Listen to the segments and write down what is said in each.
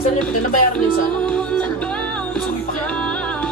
Saan yung pinabayaran niyo sa ano? on the ground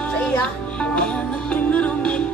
Sa iya?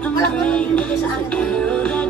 Wala ko nang binigay sa akin.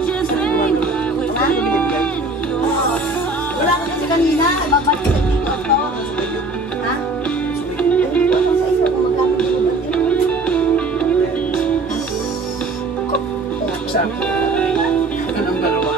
Sa Anong dalawa?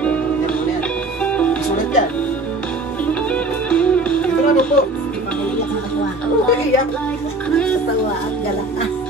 Yan muna yan. Sulit yan. Ito na po. Pag-iyak na ako. Ano ba iyak? Sa tawa at galak.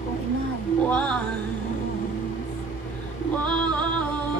Kong inay.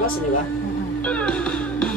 Nabasa niyo ba?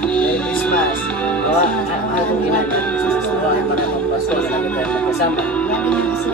Merry Christmas. Gawa, mahal kong ginagawa. Susuruan pa na magpasko. Lagi tayo magkasama. Lagi nang kasi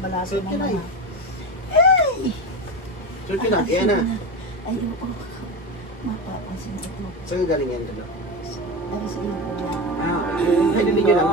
ka na mga. eh. Sulit yun na. Iyan na. Ay, oo. Mapapansin ito. Saan galing yan? Dalo? Dahil sa iyo ko lang. Ah, okay. Ay, hindi nyo lang.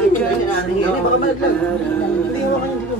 Yung ganyan natin? Hindi, baka malaglag. Hindi, hawakan yun dito.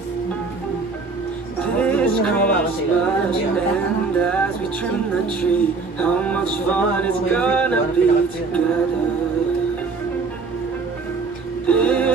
This Hindi sila. Christmas and as we trim the tree, how much fun it's gonna be together.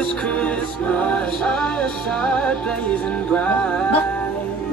This Christmas, start blazing bright.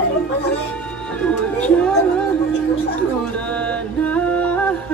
We're traveling through the night.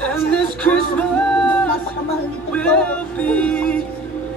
And this Christmas will be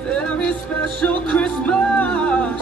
very special Christmas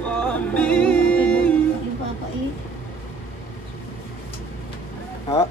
for me. Huh?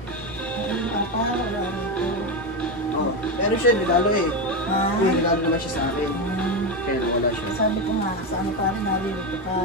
Pero siya, nilalo eh. Ha? Uy, nilalo naman siya sa akin. Hmm. Kaya nawala siya. Sabi ko nga, sa ano pa rin, naririto ka.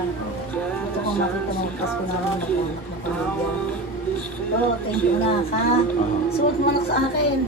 Gusto kong makita ng Pasko namin na anak na pamilya. Oo, thank you na ka. Suot mo anak sa akin.